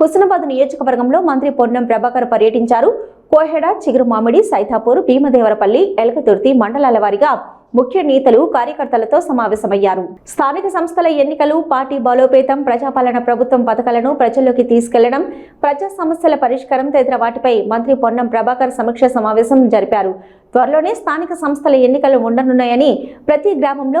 హుస్నాబాద్ నియోజకవర్గంలో మంత్రి పొన్నం ప్రభాకర్ పర్యటించారు. కోహెడ చిగురు మామిడి సైతాపూర్ భీమదేవరపల్లి ఎలకతుర్తి మండలాల వారీగా ముఖ్య నేతలు కార్యకర్తలతో సమావేశమయ్యారు. స్థానిక సంస్థల ఎన్నికలు పార్టీ బలోపేతం ప్రజాపాలన ప్రభుత్వం పథకాలను ప్రజల్లోకి తీసుకెళ్ళడం ప్రజా సమస్యల పరిష్కారం తదితర వాటిపై మంత్రి పొన్నం ప్రభాకర్ సమీక్ష సమావేశం జరిపారు. త్వరలోనే స్థానిక సంస్థల ఎన్నికలు ఉండనున్నాయని ప్రతి గ్రామంలో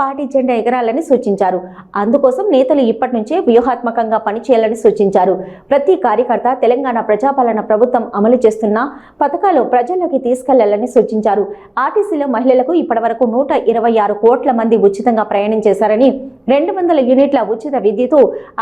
పార్టీ జెండా ఎగరాలని సూచించారు. అందుకోసం నేతలు ఇప్పటి నుంచే వ్యూహాత్మకంగా పనిచేయాలని సూచించారు. ప్రతి కార్యకర్త తెలంగాణ ప్రజాపాలన ప్రభుత్వం అమలు చేస్తున్న పథకాలు ప్రజల్లోకి తీసుకెళ్ళాలని సూచించారు. ఆర్టీసీలో మహిళలకు ఇప్పటివరకు నూట ఇరవై ఆరు కోట్ల మంది ఉచితంగా ప్రయాణం చేశారని రెండు వందల యూనిట్ల ఉచిత విద్యుత్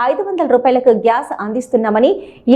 ఐదు వందల రూపాయలకు గ్యాస్ అందిస్తున్నామని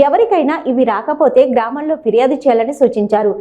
ఎవరికైనా ఇవి రాకపోతే గ్రామంలో ఫిర్యాదు చేయాలని సూచించారు.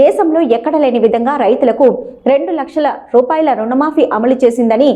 దేశంలో ఎక్కడ లేని విధంగా రైతులకు రెండు లక్షల రూపాయల రుణమాఫీ అమలు చేసిందని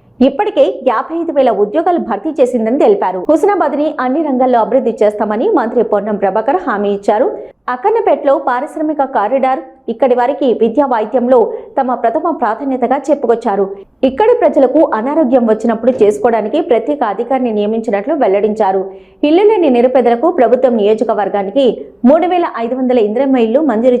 ఇప్పటికే యాభై ఐదు వేల ఉద్యోగాలు భర్తీ చేసిందని తెలిపారు. హుస్నాబాద్ని అన్ని రంగాల్లో అభివృద్ధి చేస్తామని మంత్రి పొన్నం ప్రభాకర్ హామీ ఇచ్చారు. అక్కన్నపేటలో పారిశ్రామిక కారిడార్ ఇక్కడి వారికి విద్యా వైద్యంలో తమ ప్రథమ ప్రాధాన్యతగా చెప్పుకొచ్చారు. ఇక్కడి ప్రజలకు అనారోగ్యం వచ్చినప్పుడు చేసుకోవడానికి ప్రత్యేక అధికారిని నియమించినట్లు వెల్లడించారు. ఇల్లు లేని నిరుపేదలకు ప్రభుత్వం నియోజకవర్గానికి మూడు వేల ఐదు వందల ఇంద్రమ్మ ఇల్లు మంజూరు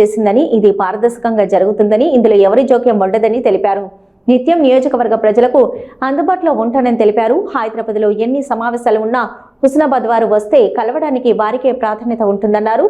చేసిందని ఇది పారదర్శకంగా జరుగుతుందని ఇందులో ఎవరి జోక్యం ఉండదని తెలిపారు. నిత్యం నియోజకవర్గ ప్రజలకు అందుబాటులో ఉంటానని తెలిపారు. హైదరాబాద్లో ఎన్ని సమావేశాలు ఉన్నా హుస్నాబాద్ వారు వస్తే కలవడానికి వారికే ప్రాధాన్యత ఉంటుందన్నారు.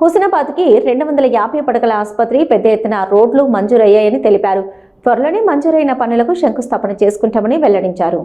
హుస్నాబాద్కి రెండు వందల యాభై పడకల ఆసుపత్రి పెద్ద ఎత్తున రోడ్లు మంజూరయ్యాయని తెలిపారు. త్వరలోనే మంజూరైన పనులకు శంకుస్థాపన చేసుకుంటామని వెల్లడించారు.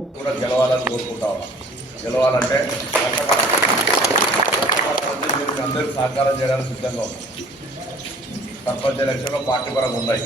సర్పంచ్ ఎలక్షన్లో పార్టీ పరంగా ఉన్నాయి.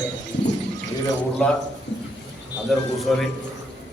మీరే ఊర్లో అందరూ కూర్చొని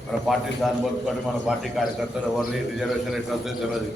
మన పార్టీ సానుభూతితోటి మన పార్టీ కార్యకర్తలు ఎవరిని రిజర్వేషన్ ఎట్లా వస్తుందో తెలియదు.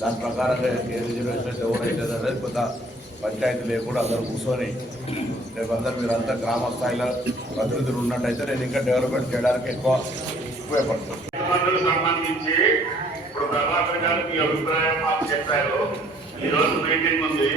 దాని ప్రకారంగా ఏ రిజర్వేషన్ అయితే ఎవరైతే అనేది కొంత పంచాయతీ లేకుండా అందరూ కూర్చొని రేపు అందరూ మీరు అంతా గ్రామ స్థాయిలో ప్రతినిధులు ఉన్నట్టయితే నేను ఇంకా డెవలప్మెంట్ చేయడానికి ఎక్కువ ఉపయోగపడుతుంది. సంబంధించి ఇప్పుడు ప్రభాకర్ గారు మీ అభిప్రాయం మాకు చెప్పారు. ఈ రోజు మీటింగ్ ఉంది.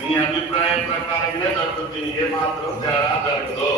మీ అభిప్రాయం ప్రకారంగా జరుగుతుంది. ఏ మాత్రం తేడా జరగదు.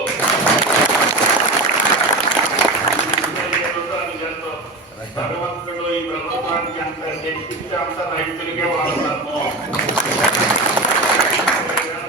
భగవంతుడు ఈ ప్రభుత్వానికి అంత శక్తికి అంత రైతులకే వాడతాము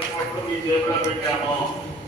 ఈ మీ జేబులో పెట్టాము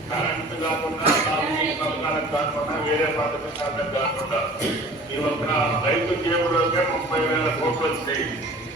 కరెంట్ కాకుండా పథకాలకు కాకుండా వేరే పథకాలకు కాకుండా ఈ ఒక్క రైతు జేబులోకే ముప్పై వేల కోట్లు వచ్చాయి.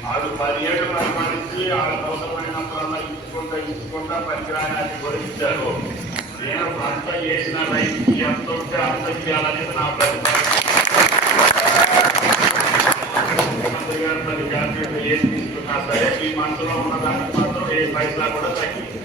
వాళ్ళు పదిహేడు పరిపాలించి వాళ్ళ అవసరమైనప్పుడల్లా ఇచ్చుకుంటా ఇచ్చుకుంటా పంచరాయాన్ని కూడా ఇచ్చారు నేను పంట చేసిన రైతు ఎంత ఉంటే అంత చేయాలనేది నా ప్రతిపాదన ముఖ్యమంత్రి గారు పది జాతీయులు ఏం తీసుకున్నా సరే ఈ మనసులో ఉన్న దానికి మాత్రం ఏ పైసా కూడా తగ్గింది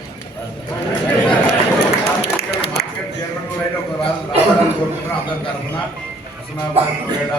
మార్కెట్ చైర్మన్ కూడా అయితే ఒక రాజు రావాలని కోరుకుంటున్నాం అందరి తరఫున హుస్నాబాద్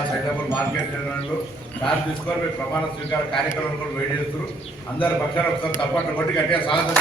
సైదాబాద్ మార్కెట్ చైర్మన్లు చార్జ్ తీసుకొని మీరు ప్రమాణ స్వీకార కార్యక్రమం కూడా వేడి చేస్తారు అందరి పక్షాన ఒకసారి తప్పట్లు కొట్టి గట్టిగా సాధన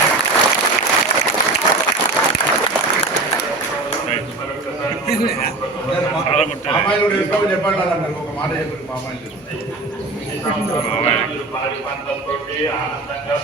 మామాయిలు కూడా వేసుకోమని చెప్పండి ఒక మాట చెప్పండి మామాయిలు మీరు ఆనందంగా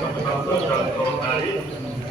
సంతోషంగా ఉండాలి.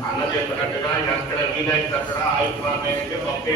అన్న చెప్పినట్టుగా ఎక్కడ వీలైతే అక్కడ ఆయుష్మాన్ ఒకే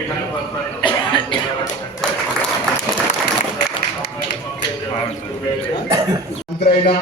మంత్రి అయినా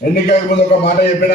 ఎన్నికలకు ముందు ఒక మాట చెప్పిన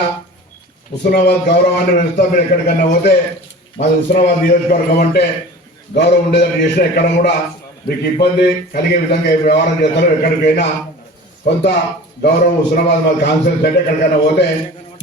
హుస్నాబాద్ గౌరవాన్ని పెంచుతాం మీరు ఎక్కడికన్నా పోతే మాది హుస్నాబాద్ నియోజకవర్గం అంటే గౌరవం ఉండేదని చేసిన ఎక్కడ కూడా మీకు ఇబ్బంది కలిగే విధంగా వ్యవహారం చేస్తారు ఎక్కడికైనా కొంత గౌరవం హుస్నాబాద్ మాది కాన్సెన్స్ అంటే ఎక్కడికైనా పోతే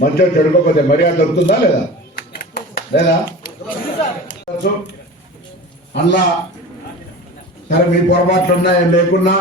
మంచిగా చెడుకోకపోతే మర్యాద దొరుకుతుందా లేదా? లేదా? అలా సరే మీ పొరపాట్లు ఉన్నాయి? లేకున్నా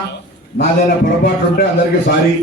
నాదైనా పొరపాట్లు ఉంటే అందరికీ సారీ.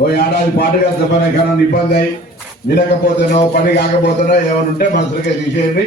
ఓ ఏడాది పాటుగా చెప్పనకన్నా ఇబ్బంది అయ్యి వినకపోతేనో పని కాకపోతేనో ఏమైనా ఉంటే మనసులకే తీసేయండి.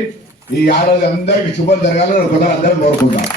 ఈ ఏడాది అందరికీ శుభం జరగాలని కొందరు అందరం కోరుకుంటాం.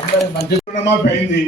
అందరి మంచి పోయింది. అయింది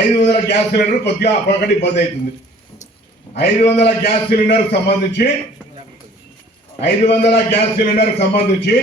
ఐదు వందల గ్యాస్ సిలిండర్ కొద్దిగా అప్పటికటి ఇబ్బంది అవుతుంది. ఐదు వందల గ్యాస్ సిలిండర్ సంబంధించి ఐదు వందల గ్యాస్ సిలిండర్ సంబంధించి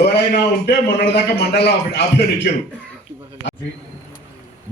ఎవరైనా ఉంటే మొన్నటిదాకా మండల ఆప్షన్ ఇచ్చారు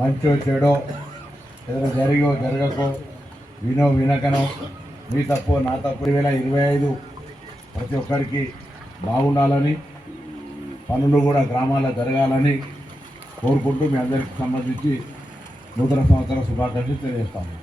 మంచో చెడో ఏదైనా జరిగో జరగకో వినో వినకనో మీ తప్పు నా తప్పు వేల ఇరవై ఐదు ప్రతి ఒక్కరికి బాగుండాలని పనులు కూడా గ్రామాల్లో జరగాలని కోరుకుంటూ మీ అందరికి సంబంధించి నూతన సంవత్సర శుభాకాంక్షలు తెలియజేస్తాము.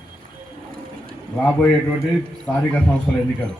రాబోయేటువంటి స్థానిక సంస్థల ఎన్నికలు.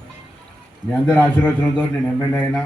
మీ అందరి ఆశీర్వచనంతో నేను ఎమ్మెల్యే అయినా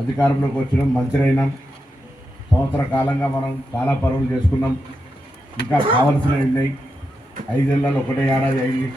అధికారంలోకి వచ్చినాం మంత్రి అయినాం సంవత్సర కాలంగా మనం చాలా పనులు చేసుకున్నాం. ఇంకా కావలసినవి ఉన్నాయి ఐదేళ్ళలో ఒకటే ఏడాది అయింది.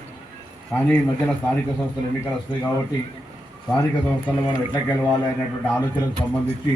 కానీ ఈ మధ్యలో స్థానిక సంస్థల ఎన్నికలు వస్తాయి కాబట్టి స్థానిక సంస్థల్లో మనం ఎట్లా గెలవాలి అనేటువంటి ఆలోచనకు సంబంధించి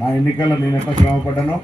నా ఎన్నికల్లో నేను ఎట్లా శ్రమపడ్డానో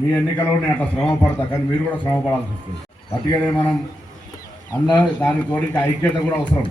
మీ ఎన్నికల్లో నేను అట్లా శ్రమ పడతా కానీ మీరు కూడా శ్రమ పడాల్సి వస్తుంది. గట్టిగానే మనం అన్న దానికి ఐక్యత కూడా అవసరం.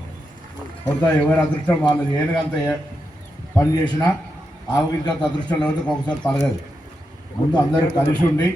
కొంత ఎవరి అదృష్టం వాళ్ళు ఏనుగంత ఏ- పని చేసినా ఆవగించేంత అదృష్టం లేకపోతే ఒక్కొక్కసారి పలగదు. ముందు అందరూ కలిసి ఉండి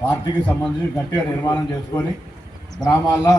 పార్టీకి సంబంధించి గట్టిగా నిర్మాణం చేసుకొని గ్రామాల్లో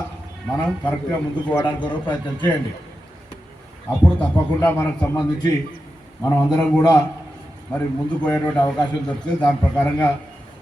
మనం కరెక్ట్గా ముందుకు పోవడానికి కొరకు ప్రయత్నం చేయండి. అప్పుడు తప్పకుండా మనకు సంబంధించి మనం అందరం కూడా మరి ముందుకు పోయేటువంటి అవకాశం దొరికితే దాని ప్రకారంగా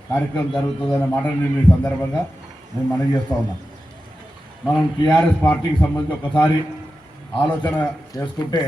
కార్యక్రమం జరుగుతుందనే మాట నేను ఈ సందర్భంగా నేను మనం చేస్తూ ఉన్నాను మనం టీఆర్ఎస్ పార్టీకి సంబంధించి ఒకసారి ఆలోచన చేసుకుంటే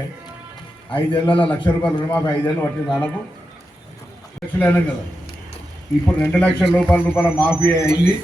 ఐదేళ్ళ లక్ష రూపాయలు రుణమాఫీ ఐదేళ్ళు పట్టింది దాదాపు. లక్షలు అయినాం కదా. ఇప్పుడు రెండు లక్షల రూపాయల రూపాయల మాఫీ అయింది.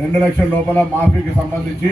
రెండు లక్షల లోపల మాఫీకి సంబంధించి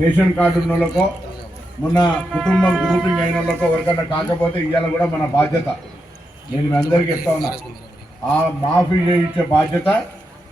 రేషన్ కార్డు ఉన్న వాళ్ళకో మొన్న కుటుంబం గ్రూపింగ్ అయిన వాళ్ళకో ఎవరికన్నా కాకపోతే ఇవాళ కూడా మన బాధ్యత. నేను మీ అందరికీ చెప్తా ఉన్నా. ఆ మాఫీ చేయించే బాధ్యత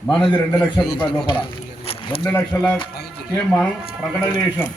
మనది రెండు లక్షల రూపాయల లోపల. రెండు లక్షలకే మనం ప్రకటన చేసినాం.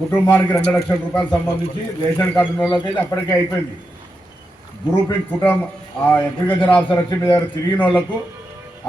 కుటుంబానికి రెండు లక్షల రూపాయలు సంబంధించి రేషన్ కార్డు ఉన్న వాళ్ళకైతే అప్పటికే అయిపోయింది. గ్రూపింగ్ కుటుంబం ఆ అగ్రికల్చర్ ఆఫీసర్ వచ్చి మీ దగ్గర తిరిగిన వాళ్ళకు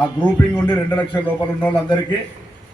ఆ గ్రూపింగ్ ఉండి రెండు లక్షల లోపల ఉన్న వాళ్ళందరికీ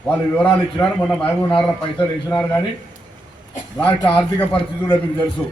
వాళ్ళు వివరాలు ఇచ్చినారు. మొన్న మహబూబ్నగర్లో పైసలు వేసినారు కానీ రాష్ట్ర ఆర్థిక పరిస్థితులు మీకు తెలుసు.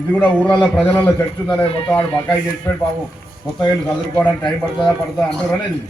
ఇది కూడా ఊర్లలో ప్రజలలో చర్చుందనే మొత్తం వాడు బకాయి చేసిపోయి బాబు కొత్త ఇల్లు చదువుకోవడానికి టైం పడుతుందా పడుతుందా అంటారు అనేది.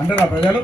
అంటారా ప్రజలు?